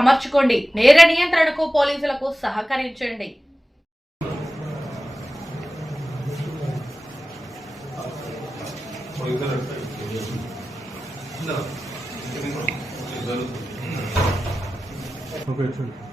అమర్చుకోండి. నేర నియంత్రణకు పోలీసులకు సహకరించండి. ఓకే చూడు.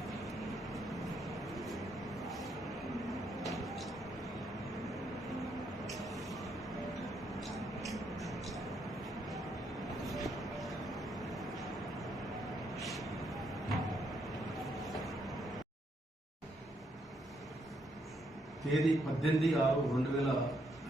తేదీ పద్దెనిమిది ఆరు రెండు వేల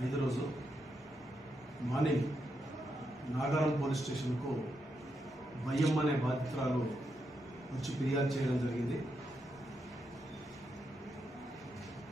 ఐదు రోజు మార్నింగ్ నాగారం పోలీస్ స్టేషన్కు భయ్యమ్మ అనే బాధితురాలు వచ్చి ఫిర్యాదు చేయడం జరిగింది.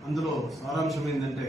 అందులో సారాంశం ఏంటంటే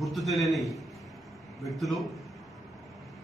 గుర్తు తెలియని వ్యక్తులు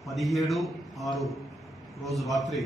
పదిహేడు ఆరు రోజు రాత్రి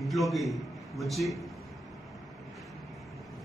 ఇంట్లోకి వచ్చి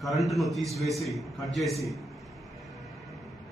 కరెంటును తీసివేసి కట్ చేసి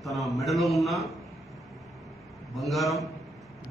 తన మెడలో ఉన్న బంగారం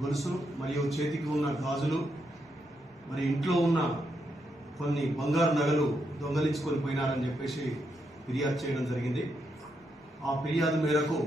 గొలుసు మరియు చేతికి ఉన్న గాజులు మరి ఇంట్లో ఉన్న కొన్ని బంగారు నగలు దొంగలించుకొని పోయినారని చెప్పేసి ఫిర్యాదు చేయడం జరిగింది. ఆ ఫిర్యాదు మేరకు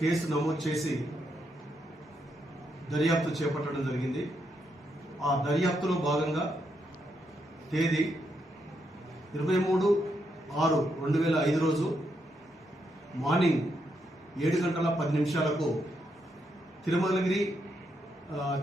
కేసు నమోదు చేసి దర్యాప్తు చేపట్టడం జరిగింది. ఆ దర్యాప్తులో భాగంగా తేదీ ఇరవై మూడు ఆరు రెండు వేల ఐదు రోజు మార్నింగ్ ఏడు గంటల పది నిమిషాలకు తిరుమలగిరి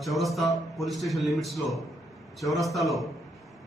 చౌరస్తా పోలీస్ స్టేషన్ లిమిట్స్లో చౌరస్తాలో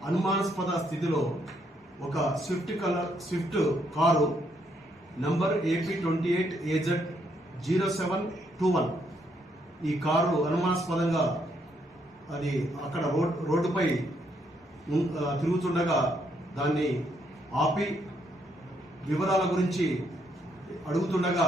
అనుమానాస్పద స్థితిలో ఒక swift colour swift car number AP twenty eight A Z zero seven two one. ఈ కారు అనుమానాస్పదంగా అది అక్కడ రోడ్ రోడ్డుపై తిరుగుతుండగా దాన్ని ఆపి వివరాల గురించి అడుగుతుండగా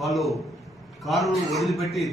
వాళ్ళు కారును వదిలిపెట్టి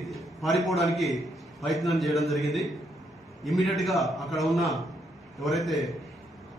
పారిపోవడానికి ప్రయత్నం చేయడం జరిగింది. ఇమ్మీడియట్గా అక్కడ ఉన్న ఎవరైతే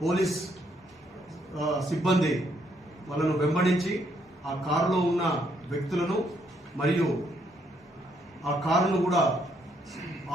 పోలీస్ సిబ్బంది వాళ్ళను వెంబడించి ఆ కారులో ఉన్న వ్యక్తులను మరియు ఆ కారును కూడా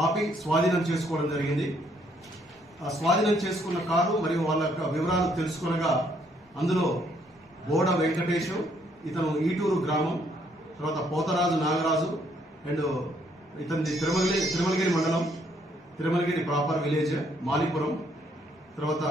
ఆపి స్వాధీనం చేసుకోవడం జరిగింది. స్వాధీనం చేసుకున్న కారు మరియు వాళ్ళ యొక్క వివరాలు తెలుసుకునగా అందులో బోడ వెంకటేష్ ఇతను ఈటూరు గ్రామం తర్వాత పోతరాజు నాగరాజు అండ్ ఇతనిది తిరుమలగిరి తిరుమలగిరి మండలం తిరుమలగిరి ప్రాపర్ విలేజ్ మాలిపురం తర్వాత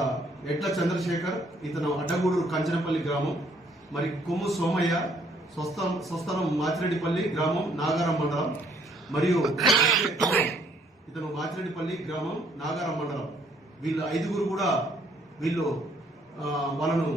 ఎట్ల చంద్రశేఖర్ ఇతను అడ్డగూడూరు కంచనపల్లి గ్రామం మరి కొమ్ము సోమయ్య స్వస్థ స్వస్థలం మాచిరెడ్డిపల్లి గ్రామం నాగారం మండలం మరియు ఇతను మాచిరెడ్డిపల్లి గ్రామం నాగారం మండలం. వీళ్ళు ఐదుగురు కూడా వీళ్ళు వాళ్ళను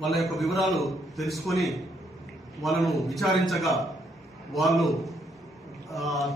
వాళ్ళ యొక్క వివరాలు తెలుసుకొని వాళ్ళను విచారించగా వాళ్ళు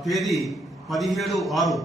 తేదీ పదిహేడు ఆరు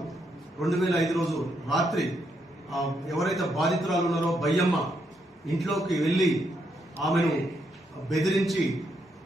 రెండు వేల ఐదు రోజు రాత్రి ఎవరైతే బాధితురాలు ఉన్నారో బయ్యమ్మ ఇంట్లోకి వెళ్ళి ఆమెను బెదిరించి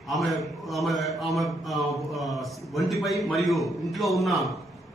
ఆమె ఆమె ఆమె ఒంటిపై మరియు ఇంట్లో ఉన్న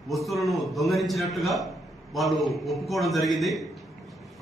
వస్తువులను దొంగలించినట్టుగా వాళ్ళు ఒప్పుకోవడం జరిగింది.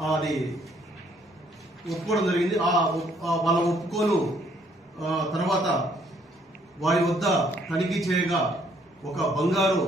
అది ఒప్పుకోవడం జరిగింది. ఆ వాళ్ళ ఒప్పుకోలు తర్వాత వారి వద్ద తనిఖీ చేయగా ఒక బంగారు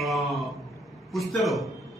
ఆ, పుస్తెలు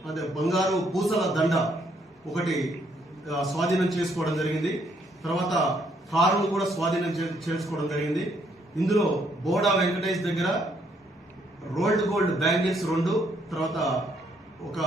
అదే బంగారు పూసల దండ ఒకటి స్వాధీనం చేసుకోవడం జరిగింది. తర్వాత కారును కూడా స్వాధీనం చే- చేసుకోవడం జరిగింది. ఇందులో బోడా వెంకటేష్ దగ్గర రోల్డ్ గోల్డ్ బ్యాంగిల్స్ రెండు తర్వాత ఒక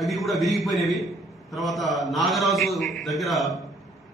అవి కూడా విరిగిపోయినవి. తర్వాత నాగరాజు దగ్గర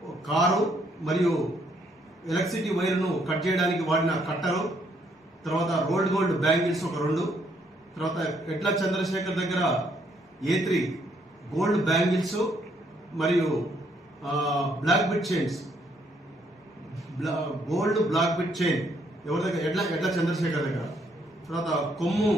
ఒక కారు మరియు ఎలక్ట్రిసిటీ వైర్ను కట్ చేయడానికి వాడిన కట్టరు. తర్వాత రోల్డ్ గోల్డ్ బ్యాంగిల్స్ ఒక రెండు. తర్వాత ఎట్ల చంద్రశేఖర్ దగ్గర ఏ త్రీ గోల్డ్ బ్యాంగిల్స్ మరియు black bit chains. Gold black bit chain. ఎవరి దగ్గర ఎడ్ల ఎడ్ల చంద్రశేఖర్ దగ్గర? తర్వాత కొమ్ము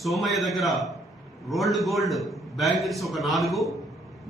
సోమయ్య దగ్గర రోల్డ్ గోల్డ్ బ్యాంగిల్స్ ఒక నాలుగు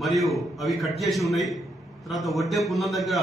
మరియు అవి కట్ చేసి ఉన్నాయి. తర్వాత వడ్డే పున్నం దగ్గర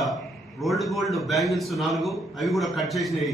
రోల్డ్ గోల్డ్ బ్యాంగిల్స్ నాలుగు అవి కూడా కట్ చేసినవి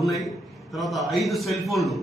ఉన్నాయి. తర్వాత ఐదు సెల్ ఫోన్లు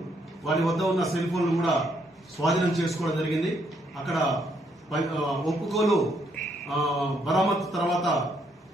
వారి వద్ద ఉన్న సెల్ ఫోన్లు కూడా స్వాధీనం చేసుకోవడం జరిగింది. అక్కడ ఒప్పుకోలు బరామత్ తర్వాత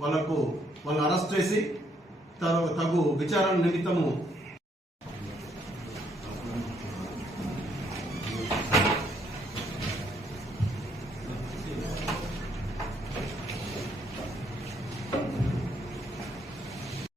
వాళ్ళకు వాళ్ళని అరెస్ట్ చేసి తగు విచారణ నిమిత్తము